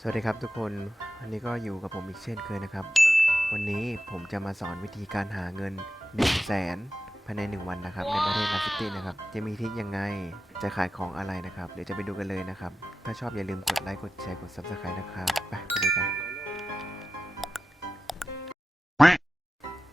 สวัสดีครับทุกคนวันนี้ก็อยู่กับผมอีกเช่นเคยนะครับ วันนี้ผมจะมาสอนวิธีการหาเงิน 1 0 0 0 0แสนภายใน 1 วันนะครับ ในประเทศลาซิตี้นะครับ จะมีทิศยังไงจะขายของอะไรนะครับ เดี๋ยวจะไปดูกันเลยนะครับ ถ้าชอบอย่าลืมกดไลค์กดแชร์กด subscribe นะครับ ไปไปดูกัน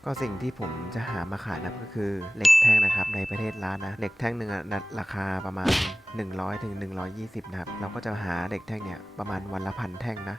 ก็สิ่งที่ผมจะหามาขายนะครับก็คือเหล็กแท่งนะครับในประเทศลาวนะเหล็กแท่งหนึ่งอะนะราคาประมาณ 100ถึง120 นะครับ เราก็จะหาเหล็กแท่งเนี่ยประมาณวันละพันแท่งนะ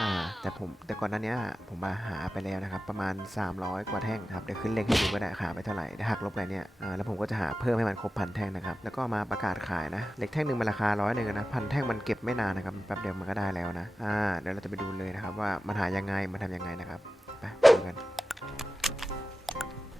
อ่าแต่ผมแต่ก่อนหน้านี้ผมมาหาไปแล้วนะครับ ประมาณ 300 กว่าแท่งนะครับเดี๋ยวขึ้นเลขให้ดูก็ได้หาไปเท่าไหร่ได้หักลบไปเนี่ยอ่าแล้วผมก็จะหาเพิ่มให้มันครบพันแท่งนะครับแล้วก็มาประกาศขายนะเหล็กแท่งหนึ่งมันราคาร้อยหนึ่งนะพันแท่งมันเก็บไม่นานนะครับแป๊บเดียวมันก็ได้แล้วนะอ่าเดี๋ยวเราจะไปดูเลยนะครับว่ามันหายังไงมันทำยังไงนะครับไปดูกัน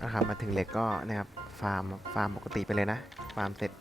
นะครับมาถึงเหล็กก็นะครับฟาร์มฟาร์มปกติไปเลยนะฟาร์มเสร็จ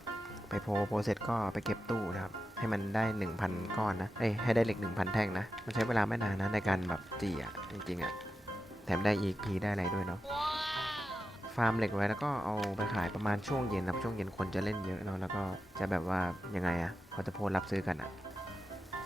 ไปโพลโพลเสร็จก็ไปเก็บตู้นะครับให้มันได้ 1,000 ก้อนนะเอ้ยให้ได้เหล็ก 1,000 แท่งนะ มันใช้เวลาไม่นานนะในการแบบจีอะ จริงๆอะ แถมได้ EP ได้อะไรด้วยเนาะ ฟาร์มเหล็กไว้แล้วก็เอาไปขายประมาณช่วงเย็นนะช่วงเย็นคนจะเล่นเยอะเนาะ แล้วก็จะแบบว่ายังไงอะเขาจะโพลรับซื้อกันอะ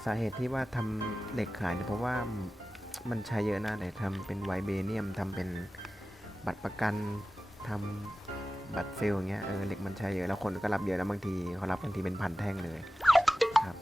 สาเหตุที่ว่าทำเหล็กขายเนี่ยเพราะว่ามันใช้เยอะนะแต่ทำเป็นไวเบเนียมทำเป็น บัตรประกันทำบัตรเซลอย่างเงี้ยเออเหล็กมันใช้เยอะแล้วคนก็รับเยอะแล้วบางทีเขารับบางทีเป็นพันแท่งเลยครับ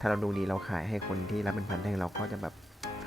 ถ้าเราดูดีเราขายให้คนที่รับเป็นพันแท่งเราก็จะแบบ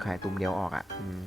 ขายตุ่มเดียวออกอะ่ะอืม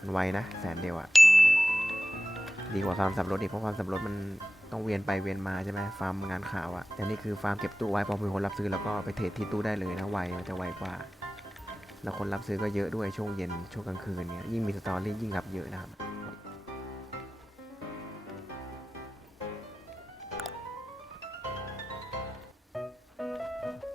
มันไวนะแสนเดียวอะ่ะดีกว่าฟาร์มสับรถอีกเพราะฟาร์มสับรถมันต้องเวียนไปเวียนมาใช่ไหมฟาร์มงานข่าวอะ่ะแต่นี่คือฟาร์มเก็บตู้ไว้พอมีคนรับซื้อแล้วก็ไปเทรดที่ตู้ได้เลยนะไวจะไวกว่าแล้วคนรับซื้อก็เยอะด้วยช่วงเย็นช่วงกลางคืนเนี้ยยิ่งมีสตอรี่ยิ่งรับเยอะนะครับ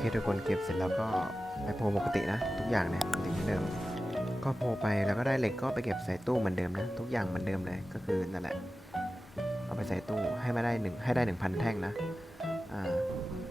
เคทุกคนเก็บเสร็จแล้วก็ไปโพลปกตินะ ทุกอย่างเนี่ยปกติเหมือนเดิม ก็โพลไปแล้วก็ได้เหล็กก็ไปเก็บใส่ตู้เหมือนเดิมนะ ทุกอย่างเหมือนเดิมเลยก็คือนั่นแหละ เอาไปใส่ตู้ให้มาได้หนึ่งให้ได้หนึ่งพันแท่งนะอ่า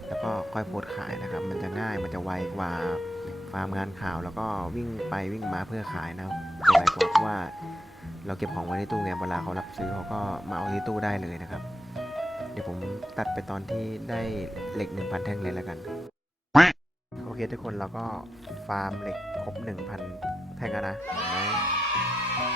แล้วก็ค่อยโพสขายนะครับ มันจะง่ายมันจะไวกว่าฟาร์มงานข่าวแล้วก็วิ่งไปวิ่งมาเพื่อขายนะจะไวกว่าเพราะว่าเราเก็บของไว้ในตู้ไงเวลาเขารับซื้อเขาก็มาเอาที่ตู้ได้เลยนะครับ เดี๋ยวผมตัดไปตอนที่ได้เหล็ก 1,000 แท่งเลยแล้วกัน เคทุกคนเราก็ฟาร์มเหล็กครบ 1,000 แท่งแล้วนะเห็นไหม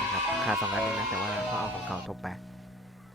นะครับขาดสองอันเองนะแต่ว่าก็เอาของเก่าทบไป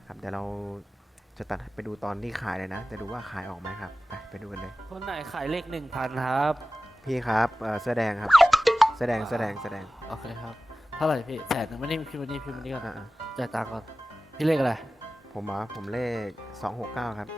ครับเดี๋ยวเราจะตัดไปดูตอนที่ขายเลยนะ จะดูว่าขายออกไหมครับ ไปไปดูกันเลย คนไหนขายเลขหนึ่งพันครับพี่ครับเอ่อเสื้อแดงครับเสื้อแดงเสื้อแดงเสื้อแดงโอเคครับเท่าไหร่พี่แสนหนึ่งไม่ได้พิมพ์วันนี้พิมพ์วันนี้ก่อนอ่าจ่ายตังค์ก่อนพี่เลขอะไรๆผมเหรอผมเลข 269 ครับ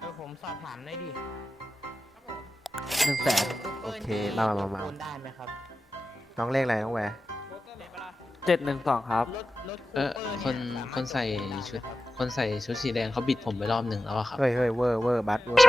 เออผมสอบถามได้ดิ หนึ่งแสนโอเคมามามามา โอนได้ไหมครับต้องเลขอะไรน้องแวร์เจ็ดหนึ่งสองครับ รถรถเออคูปร์คนเยสามารถคนใส่โอนได้ชุดไหมครับคนใส่ชุดสีแดงเขาบิดผมไปรอบหนึ่งแล้วอะครับ เฮ้ยเฮ้ยเวอร์เวอร์บัสเวอร์ไป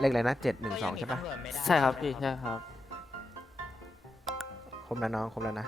เลขอะไรนะ712ใช่ปะก็ยังหนีตำรวจไม่ได้ใช่ครับพี่ใช่ครับ ครบแล้วน้องครบแล้วนะ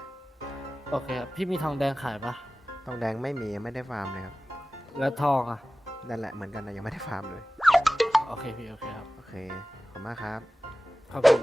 โอเคครับพี่มีทองแดงขายปะทองแดงไม่มีไม่ได้ฟาร์มเลยครับแล้วทองอะนั่นแหละเหมือนกันนะยังไม่ได้ฟาร์มเลย โอเคพี่โอเคครับ โอเค ขอบคุณมากครับ ครับพี่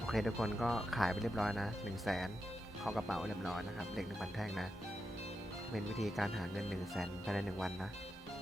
โอเคทุกคนก็ขายไปเรียบร้อยนะ1นึ่งแสนเข้ากระเป๋าเรียบร้อยนะครับเหล็กหนึ่งพันแท่งนะ เป็นวิธีการหาเงิน1นึ่งแสนภายในหนึ่งวันนะ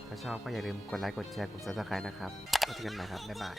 ถ้าชอบก็อย่าลืมกดไลค์กดแชร์กด subscribe นะครับไว้เจอกันใหม่ครับบ๊ายบาย